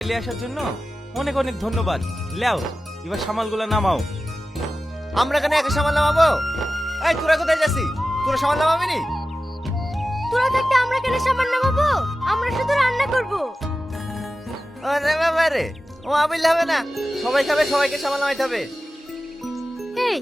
চলে আসার জন্য অনেক অনেক ধন্যবাদ। লেও এবার সামালগুলো নামাও। আমরা কেন একা সামাল নামাবো? এই তোরা কোথায় যাচ্ছি? তোরা সামাল নামাবি নি তোরা থাকতে আমরা কেন সামান নামাবো? আমরা শুধু রান্না করব। আরে বাবা রে ও আবিল হবে না। সবাই খাবে সবাইকে সামাল নামাইতে হবে। এই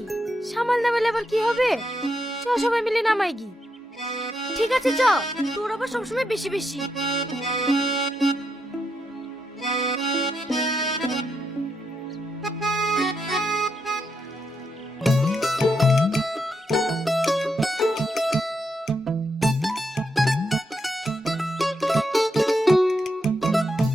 সামাল নামালে আবার কি হবে? চ সবাই মিলে নামাই গি। ঠিক আছে চ। তোর আবার সবসময় বেশি বেশি।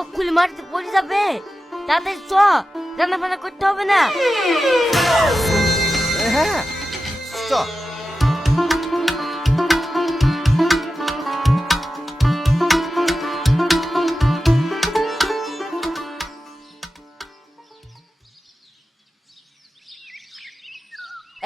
চোখ খুলে মাটিতে পড়ে যাবে। তাড়াতাড়ি চ রান্না বান্না করতে হবে না। হ্যাঁ চ।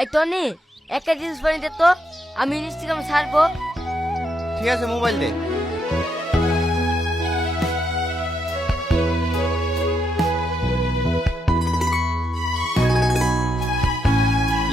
এই টনি একটা জিনিস বানিয়ে দে তো আমি ইনস্টাগ্রাম ছাড়বো। ঠিক আছে মোবাইল দে।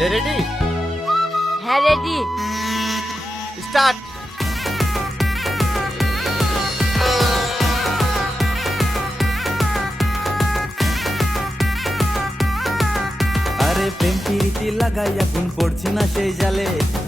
রেডি? হ্যাঁ রেডি। স্টার্ট। আরে প্রেম প্রীতি লাগাই এখন পড়ছি না সেই জালে।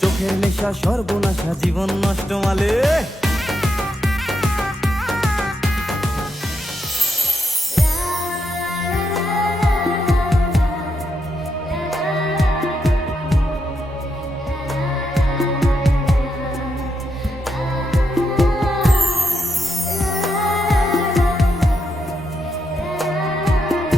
চোখের নেশা সর্বনাশা জীবন নষ্ট মালে।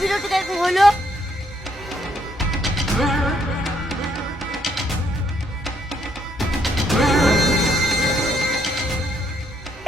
ভিডিওটা কীরকম হলো।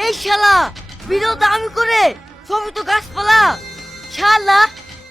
এই শালা ভিডিওটা আমি করে ছবি তো গাছপালা। শালা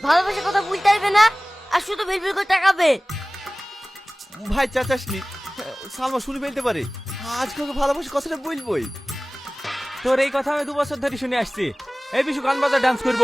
ভালোবাসার কথা বলতে পারবে না আর শুধু বের করে টাকাবে ভাই চাচাস নি সালমা শুনে ফেলতে পারে। আজকে ওকে ভালোবাসে কথাটা বলবই। তোর এই কথা আমি দু বছর ধরে শুনে আসছি। এই বিশু গান বাজার ডান্স করব।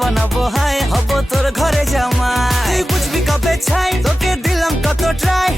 বানাবো হাই হব তোর ঘরে জামাই। বুঝবি কবে ছাই, তোকে দিলাম কত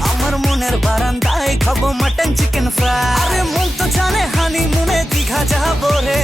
আমার মনের বারান্দায় খাব মাটন চিকেন ফ্রাই আরে মন তো জানে হানি মুনে দীঘা যাব রে।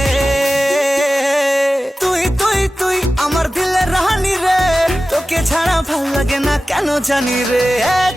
ভালো লাগে না কেন জানি রে?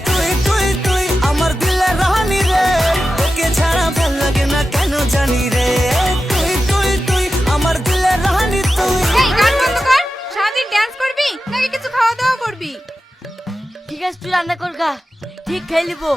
তুই তুই তুই আমার দিলে রাহানি রে। তোকে ছাড়া ভালো লাগে না কেন জানি রে? তুই তুই তুই আমার দিলে রাহানি তুই। এই গান বন্ধ কর। সারাদিন ড্যান্স করবি নাকি কিছু খাওয়া দাওয়া করবি? ঠিক আছে তুই রান্না কর গা। ঠিক খেয়ে নিবো।